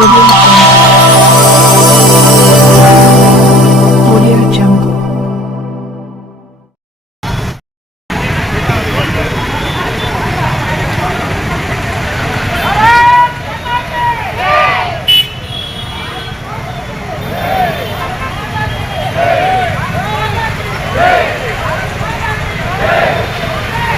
Música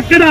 అక్కడ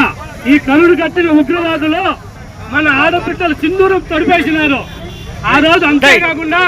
ఈ కరుడు కట్టిన ఉగ్రవాదులు మన ఆడపిట్టలు సింధూరం తడిపేసినారు. ఆ రోజు అంతేకాకుండా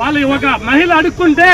వాళ్ళు ఒక మహిళ అడుక్కుంటే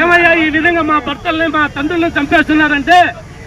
ఏమయ్యా ఈ విధంగా మా భర్తల్ని మా తండ్రులను చంపేస్తున్నారంటే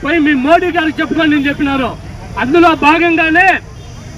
పోయి మీ మోడీ గారికి చెప్పుకోండి అని చెప్పినారు. అందులో భాగంగానే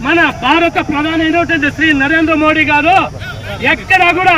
మన భారత ప్రధాని అయినటువంటి శ్రీ నరేంద్ర మోడీ గారు ఎక్కడా కూడా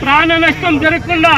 ప్రాణ నష్టం జరగకుండా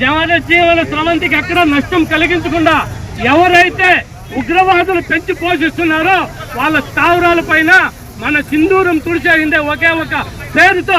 జవన జీవన స్రవంతికి ఎక్కడ నష్టం కలిగించకుండా ఎవరైతే ఉగ్రవాదులు పెంచి పోషిస్తున్నారో వాళ్ళ స్థావరాల పైన మన సింధూరం తుడిచేయిందే ఒకే ఒక పేరుతో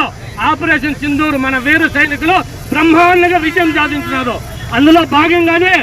ఆపరేషన్ సింధూరు మన వీర సైనికులు బ్రహ్మాండంగా విజయం సాధించినారు. అందులో భాగంగానే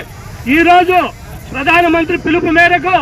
ఈరోజు ప్రధానమంత్రి పిలుపు మేరకు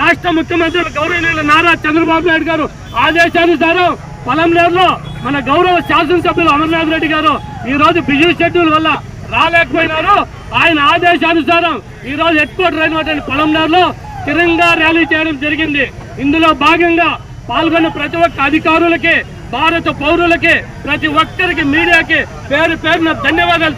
రాష్ట్ర ముఖ్యమంత్రి గౌరవనీయులు నారా చంద్రబాబు నాయుడు గారు ఆదేశానుసారం పొలంనేరులో మన గౌరవ శాసనసభ్యులు అమర్నాథ్ రెడ్డి గారు ఈ రోజు బిజీ షెడ్యూల్ వల్ల రాలేకపోయినారు. ఆయన ఆదేశానుసారం ఈ రోజు హెడ్ క్వార్టర్ అయినటువంటి పొలంనేరులో తిరంగా ర్యాలీ చేయడం జరిగింది. ఇందులో భాగంగా పాల్గొన్న ప్రతి ఒక్క అధికారులకి భారత పౌరులకి ప్రతి ఒక్కరికి మీడియాకి పేరు పేరున ధన్యవాదాలు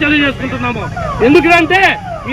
తెలియజేసుకుంటున్నాము. ఎందుకంటే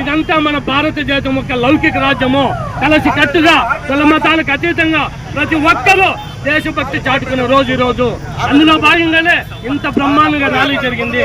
ఇదంతా మన భారతదేశం యొక్క లౌకిక రాజ్యము. కలిసి కట్టుగా కులమతాలకు అతీతంగా ప్రతి ఒక్కరూ దేశభక్తి చాటుకున్న రోజు ఈ రోజు. అందులో భాగంగానే ఇంత బ్రహ్మాండంగా ర్యాలీ జరిగింది.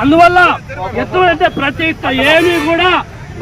అందువల్ల ఎటువంటి ప్రతి ఏమీ కూడా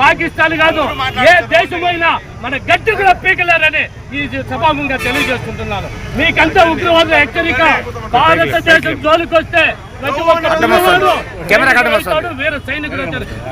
పాకిస్తాన్ కాదు ఏ దేశమైనా మన గట్టి కూడా పీకలేరని ఈ సభాముఖంగా తెలియజేసుకుంటున్నాను మీకంతా ఉగ్రవాద హెచ్చరిక. భారతదేశం జోలికి వస్తే ప్రతి ఒక్క ఉగ్రవాడు వెళ్తాడు, వీర సైనికులు.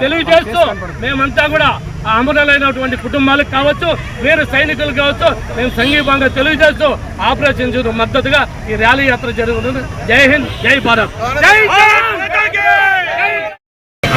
తెలియజేస్తూ మేమంతా కూడా ఆ అమరులైనటువంటి కుటుంబాలకు కావచ్చు వీర సైనికులు కావచ్చు మేము సంఘీభంగా తెలియజేస్తూ ఆపరేషన్ చూడు మద్దతుగా ఈ ర్యాలీ యాత్ర జరుగుతుంది. జై హింద్ జై భారత్! జై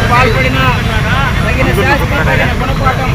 పాల్పడిన తగిన శాశ్వతమైన గుణపాఠం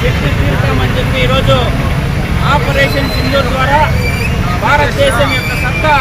చెప్పి తీరుతామని చెప్పి ఈరోజు ఆపరేషన్ సింధూర్ ద్వారా భారతదేశం యొక్క సత్తా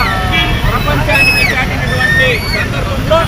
ప్రపంచానికి చాటినటువంటి సందర్భంలో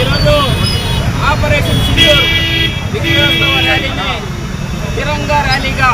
ఈరోజు ఆపరేషన్ సింధూర్ విజయోత్సవ ర్యాలీని తిరంగా ర్యాలీగా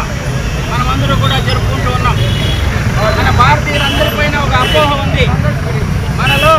మనమందరూ కూడా జరుపుకుంటూ ఉన్నాం మన భారతీయులందరిపైన ఒక అపోహ ఉంది మనలో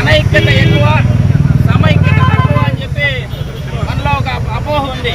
అనైక్యత ఎక్కువ సమైక్యత తక్కువ అని చెప్పి మనలో ఒక అపోహ ఉంది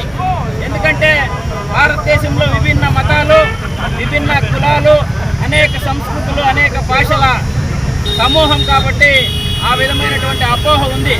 ఎందుకంటే భారతదేశంలో విభిన్న మతాలు విభిన్న కులాలు అనేక సంస్కృతులు అనేక భాషల సమూహం కాబట్టి ఆ విధమైనటువంటి అపోహ ఉంది.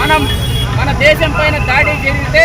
మనం మన దేశం పైన దాడి జరిగితే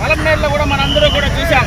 పొలంనేరులో కూడా మనందరూ కూడా చూసాం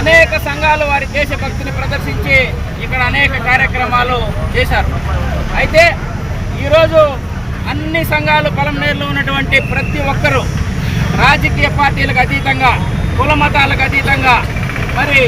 అనేక సంఘాలు వారి దేశభక్తిని ప్రదర్శించి ఇక్కడ అనేక కార్యక్రమాలు చేశారు. అయితే ఈరోజు అన్ని సంఘాలు పొలంనేరులో ఉన్నటువంటి ప్రతి ఒక్కరూ రాజకీయ పార్టీలకు అతీతంగా కుల మతాలకు అతీతంగా మరి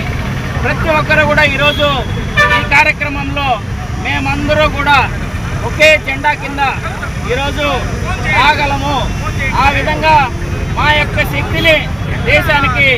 ప్రతి ఒక్కరు కూడా ఈరోజు ఈ కార్యక్రమంలో మేమందరూ కూడా ఒకే జెండా కింద ఈరోజు రాగలము ఆ విధంగా మా యొక్క శక్తిని దేశానికి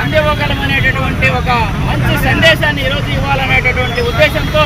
అందివ్వగలమనేటటువంటి ఒక మంచి సందేశాన్ని ఈరోజు ఇవ్వాలనేటటువంటి ఉద్దేశంతో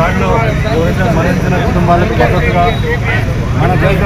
దాడిలో ఎవరైతే మరణించిన కుటుంబాలకు మద్దతుగా మన దేశ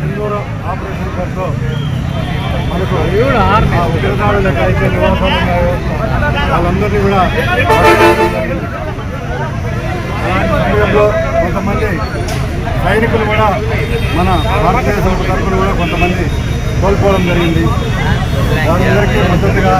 సింధూర ఆపరేషన్ ఖర్చు మనకు ఆ ఉగ్రదాడులు నివాసాలు ఉన్నాయో వాళ్ళందరినీ కూడా సమయంలో కొంతమంది సైనికులు కూడా మన భారతదేశ తరఫున కూడా కొంతమంది కోల్పోవడం జరిగింది. వారందరికీ మద్దతుగా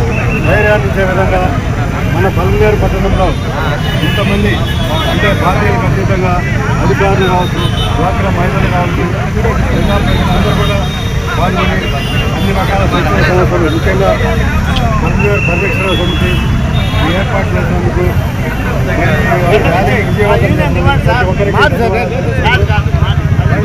ధైర్యాన్ని ఇచ్చే విధంగా మన పల్మేరు పట్టణంలో ఇంతమంది అంటే పార్టీలకు అతీతంగా అధికారులు కావచ్చు డ్వాక్రా మహిళలు కావచ్చు ప్రజాప్రతినిధులు కూడా పాల్గొని అన్ని రకాల సంక్షేమ సంస్థలు ముఖ్యంగా పల్మేరు పరిరక్షణ సమితి ఏర్పాటు చేసినందుకు మరియు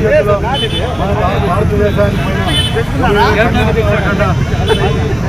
భవిష్యత్తులో మన భారతదేశానికి పైన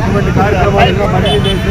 ఇటువంటి కార్యక్రమాలు చేసి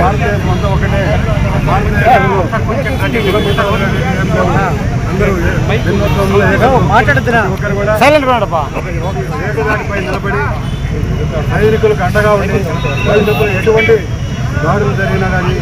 భారతదేశం అంతా ఒకటే భారతదేశంలో అందరూ మాట్లాడుతున్నా ఏకదాటిపై నిలబడి సైనికులకు అండగా ఉండి సైనికులు ఎటువంటి దాడులు జరిగినా కానీ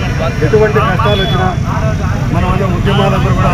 ఎటువంటి కష్టాలు వచ్చినా మన వల్ల ఉద్యమాలందరూ కూడా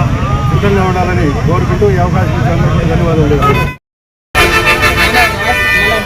సిద్ధంగా ఉండాలని కోరుకుంటూ ఈ అవకాశం ధన్యవాదాలు.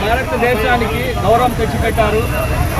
భారతదేశానికి గౌరవం తెచ్చిపెట్టారు.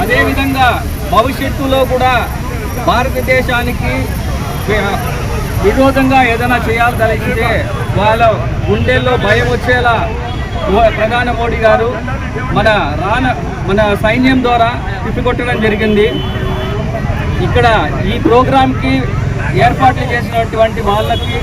అదేవిధంగా భవిష్యత్తులో కూడా భారతదేశానికి విరోధంగా ఏదైనా చేయాలదలిస్తే వాళ్ళ గుండెల్లో భయం వచ్చేలా ప్రధాని మోడీ గారు మన రాన మన సైన్యం ద్వారా తిప్పికొట్టడం జరిగింది. ఇక్కడ ఈ ప్రోగ్రాంకి ఏర్పాట్లు చేసినటువంటి వాళ్ళకి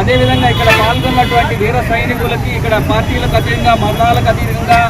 అదేవిధంగా ఇక్కడ పాల్గొన్నటువంటి వీర సైనికులకి ఇక్కడ పార్టీలకు అతీతంగా మతాలకు అతీతంగా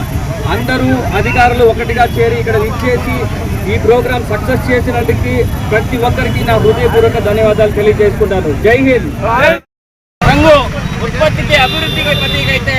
అందరూ అధికారులు ఒకటిగా చేరి ఇక్కడ విచ్చేసి ఈ ప్రోగ్రాం సక్సెస్ చేసినందుకు ప్రతి ఒక్కరికి నా హృదయపూర్వక ధన్యవాదాలు తెలియజేసుకుంటాను. జై హింద్. రంగు ఉత్పత్తికి అభివృద్ధికి ప్రతీక అయితే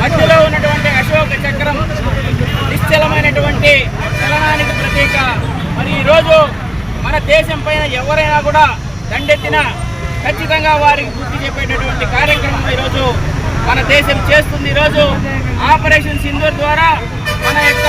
మధ్యలో ఉన్నటువంటి అశోక చక్రం నిశ్చలమైనటువంటి చలనానికి ప్రతీక. మరి ఈరోజు మన దేశం పైన ఎవరైనా కూడా దండెత్తిన ఖచ్చితంగా వారికి గుర్తు చెప్పేటటువంటి కార్యక్రమం ఈరోజు మన దేశం చేస్తుంది. ఈరోజు ఆపరేషన్ సింధూర్ ద్వారా మన యొక్క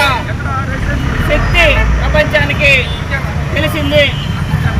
శక్తి ప్రపంచానికి తెలిసింది.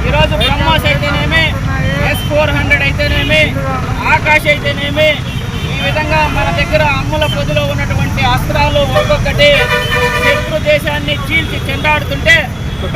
ఈరోజు బ్రహ్మోస్ అయితేనేమి ఎస్ ఫోర్ హండ్రెడ్ అయితేనేమి ఆకాశ్ అయితేనేమి ఈ విధంగా మన దగ్గర అమ్ముల పొదిలో ఉన్నటువంటి అస్త్రాలు ఒక్కొక్కటి శత్రు దేశాన్ని చీల్చి చెండాడుతుంటే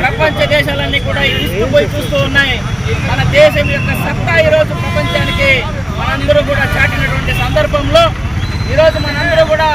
ప్రపంచ దేశాలన్నీ కూడా ఇస్తుపోయి చూస్తూ ఉన్నాయి. మన దేశం యొక్క సత్తా ఈరోజు ప్రపంచానికి మనందరూ కూడా చాటినటువంటి సందర్భంలో ఈరోజు మనందరూ కూడా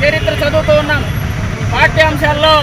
చరిత్ర చదువుతూ ఉన్నాం. పాఠ్యాంశాల్లో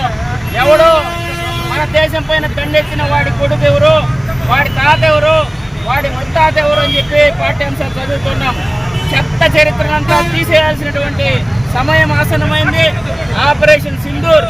ఎవడో మన దేశం పైన దండెత్తిన వాడి కొడుకు ఎవరు వాడి తాత ఎవరు వాడి ముత్తాత ఎవరు అని చెప్పి పాఠ్యాంశాలు చదువుతున్నాం చెత్త చరిత్రనంతా తీసేయాల్సినటువంటి సమయం ఆసనమైంది ఆపరేషన్ సింధూర్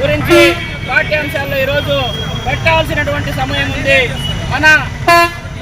గురించి పాఠ్యాంశాల్లో ఈరోజు పెట్టాల్సినటువంటి సమయం ఉంది. మన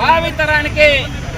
భావితరానికి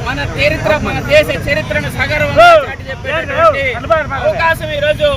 మన చరిత్ర మన దేశ చరిత్రను సగర్వంగా చాటి చెప్పేటటువంటి అవకాశం ఈరోజు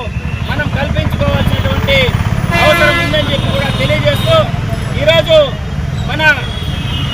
మనం కల్పించుకోవాల్సినటువంటి అవసరం ఉందని చెప్పి కూడా తెలియజేస్తూ ఈరోజు మన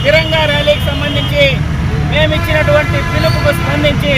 తిరంగా ర్యాలీకి సంబంధించి మేము ఇచ్చినటువంటి పిలుపుకు స్పందించి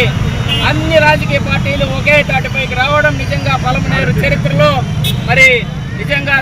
అన్ని రాజకీయ పార్టీలు ఒకే తాటిపైకి రావడం నిజంగా పలమనేరు చరిత్రలో మరి నిజంగా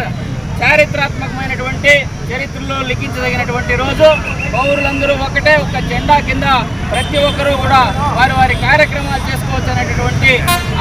చారిత్రాత్మకమైనటువంటి చరిత్రలో లిఖించదగినటువంటి రోజు. పౌరులందరూ ఒకటే ఒక జెండా కింద ప్రతి ఒక్కరూ కూడా వారి వారి కార్యక్రమాలు చేసుకోవచ్చు అనేటటువంటి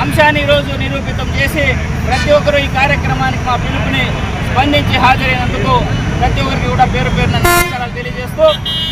అంశాన్ని ఈరోజు నిరూపితం చేసి ప్రతి ఒక్కరూ ఈ కార్యక్రమానికి మా పిలుపుని స్పందించి హాజరైనందుకు ప్రతి ఒక్కరికి కూడా పేరు పేరున నమస్కారాలు తెలియజేస్తూ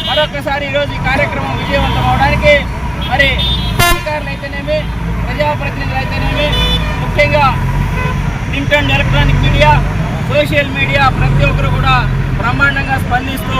మరొకసారి ఈరోజు ఈ కార్యక్రమం విజయవంతం అవడానికి మరి అధికారులు అయితేనేమి ప్రజాప్రతినిధులు అయితేనేమి ముఖ్యంగా print and electronic media social media ప్రతి ఒక్కరు కూడా బ్రహ్మాండంగా స్పందిస్తూ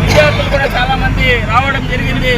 విద్యార్థులు కూడా చాలా మంది రావడం జరిగింది.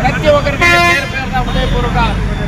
ప్రతి ఒక్కరికి పేరు పేరున హృదయపూర్వక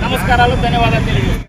నమస్కారాలు ధన్యవాదాలు తెలియజేస్తాను